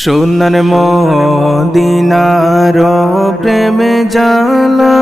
সোনার মদিনার প্রেমে জালাই,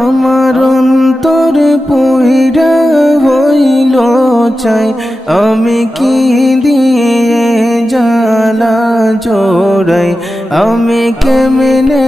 আমার অন্তর পুইরা হইল চাই, আমি কি দিয়ে জালা জোড়াই, আমি কেমনে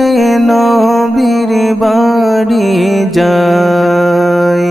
নবীর বাড়ি যাই?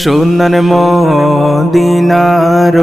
সোনার মদিনার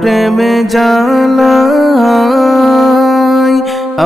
প্রেমে জালাই,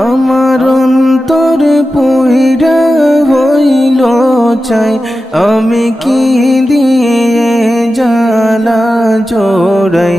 আমার অন্তর পুইরা হইল চাই, আমি কি দিয়ে জালা জোড়াই,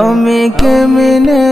আমি কেমনে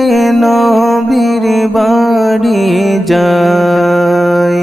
নবীর বাড়ি যাই?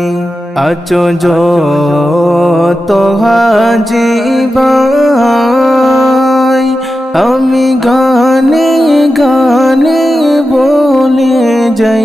আচো তো হাজিবাই আমি গানে গানে বলে যাই,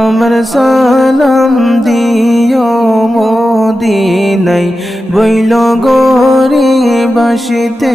আমার সালাম দিও মোদিনাই বইল গরে বাসিতে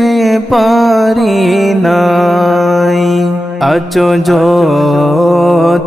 পারি নাই। আচো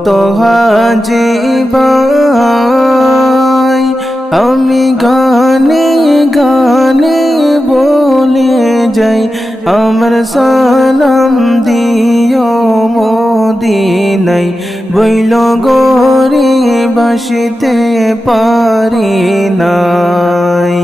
তো হাজিবাই আমি গানে গানে গানে বলে যাই, আমার সালাম দিও মোদিনাই বইল গরে বাসিতে পারি নাই।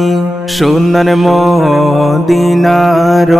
সোনার মদিনার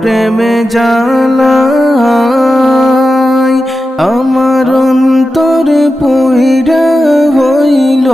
প্রেমে জালাই আমার অন্তর পুইরা হইল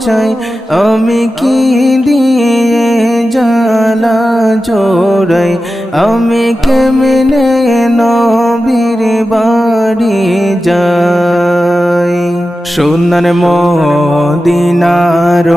চাই, আমি কি দিয়ে জালা জোড়াই আমি কেমনে নবীর বাড়ি যাই? সুন্দর মদিনার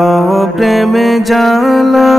প্রেমে জালাই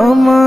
আমার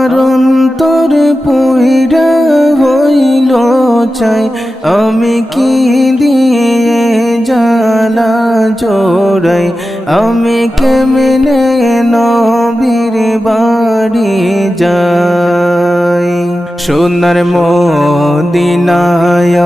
চাই। আমি কি দিয়ে জালা জোড়াই আমি কেমনে নবীর বাড়ি যাই? সোনার মদিনায়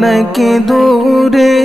নাকি দূরে।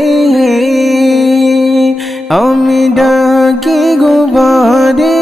আমি ডাকি গো বারে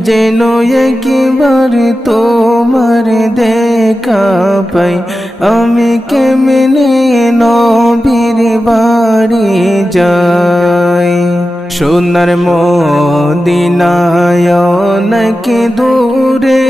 যেন একবার তোমার দেখা পাই আমি কেমনে নবীর বাড়ি যাই। সোনার মদিনায় নাকি দূরে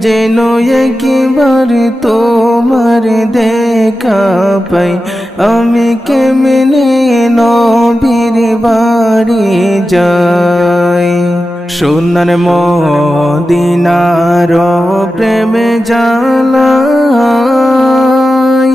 যেন একবার তোমার দেখা পাই। আমি কেমনে নবীর বাড়ি যাই? সোনার মদিনার প্রেমে জালাই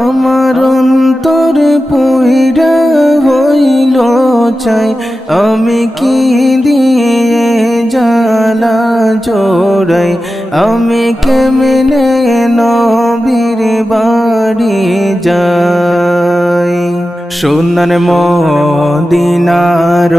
আমার অন্তর পুইরা হইল চাই। আমি কি দিয়ে জালা জোড়াই? আমি কেমনে নবীর বাড়ি যাই? সুন্দর মদিনার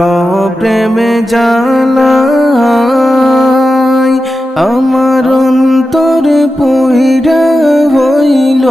প্রেমে জালাই আমার অন্তর পুইরা হইল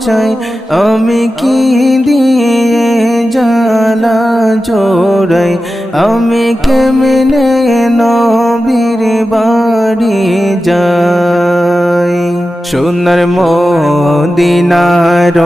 চাই। আমি কি দিয়ে জালা জোড়াই? আমি কেমনে নবীর বাড়ি যাই? সোনার মদিনার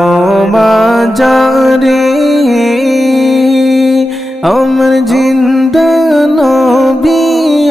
বাজারে আমার জিন্দা নবী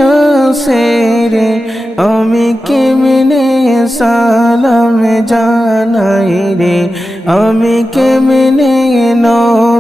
রে। আমি কেমনে সালাম জানাই রে? আমি কেমনে নবীর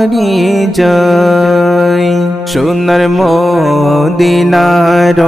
বাড়ি যাই। সোনার মদিনার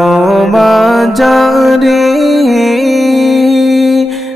বাজারে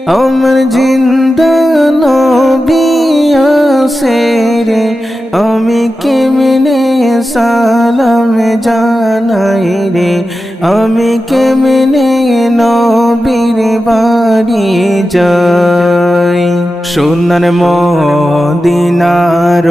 আমার জিন্দা নবী আছে রে। আমি কেমনে সালাম জানাই রে? আমি কেমনে নবীর বাড়ি যাই? সোনার মদিনার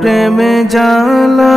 প্রেমে জালাই,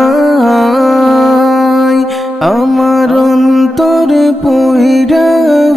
আমার অন্তর পুইরা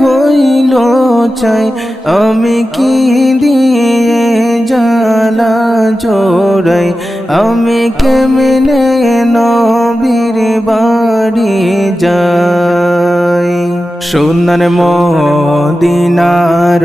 হইল চাই, আমি কি দিয়ে জ্বালা জোড়াই, আমি কেমনে নবীর বাড়ি যাই? সোনার মদিনার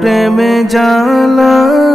প্রেমে জ্বালাই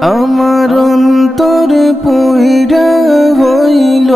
আমার অন্তর পুইরা হইল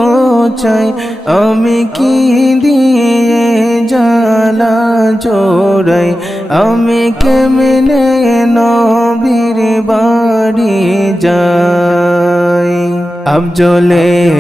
চাই। আমি কি দিয়ে জ্বালা জোড়াই? আমি কেমনে নবীর বাড়ি যাই? আবজলে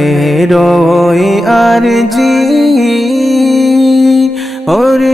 রই আর জি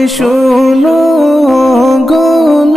শুনো গন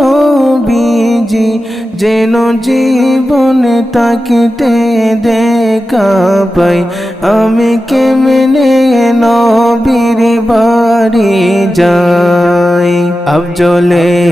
বিজি যেন জীবনে তাকিতে দেখা পাই। আমি কেমনে নবীর বাড়ি যাই? আবজলে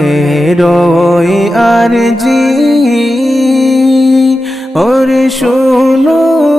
রই আর জি। ওর শুনো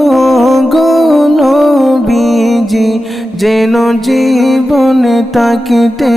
যেন জীবনে তাকিতে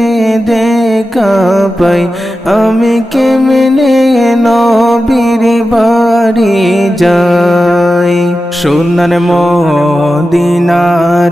দেখা পাই। আমি কেমনে নবীর বাড়ি যাই। সোনার মদিনার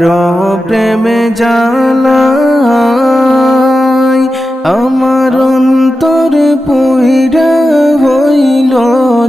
প্রেমে জ্বালাই। আমার অন্তর পুইরা হইল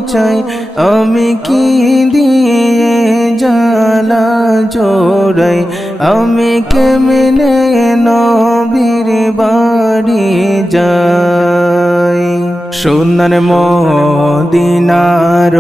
চাই। আমি কি দিয়ে জ্বালা জোড়াই? আমি কেমনে নবীর বাড়ি যাই? সোনার মদিনার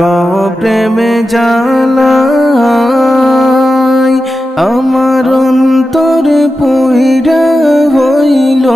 প্রেমে জ্বালাই। আমার অন্তর পুইরা হইল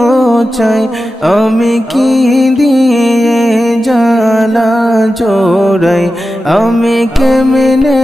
চাই। আমি কি দিয়ে জ্বালা জোড়াই? আমি কেমনে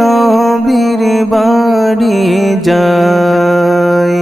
নবীর বাড়ি যাই?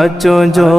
আচো যো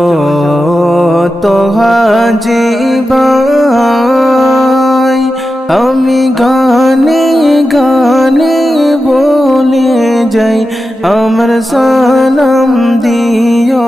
তো হাজিবাই আমি গানে গানে বলে যাই, আমার সালাম দিও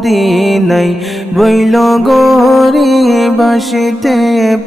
মোদিনাই বইল গরি বাসিতে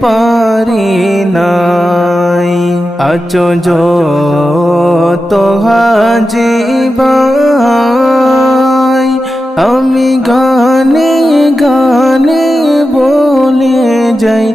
পারি নাই। আচো যো তো হাজিবাই আমি গানে গানে বলে যাই,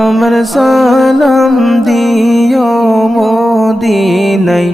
আমার সালাম দিও মোদিনাই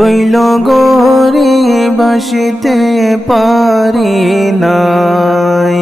বইল গরি বাসিতে পারি নাই।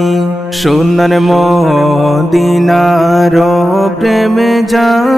সুন্দর মদিনার প্রেমে জ্বালাই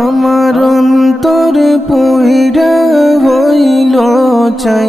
আমার অন্তর পুইরা হইল চাই,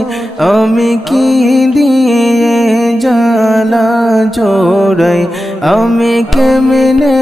আমি কি দিয়ে জ্বালা জোড়াই? আমি কেমনে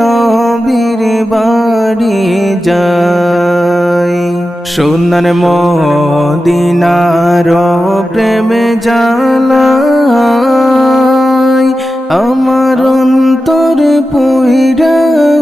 নবীর বাড়ি যাই? সোনার মদিনার প্রেমে জ্বালাই, আমার অন্তর পুইরা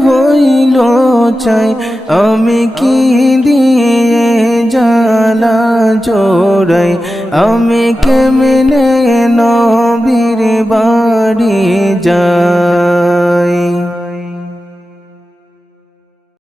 হইল চাই, আমি কি দিয়ে জালা জোড়াই? আমি কেমনে নবীর বাড়ি যাই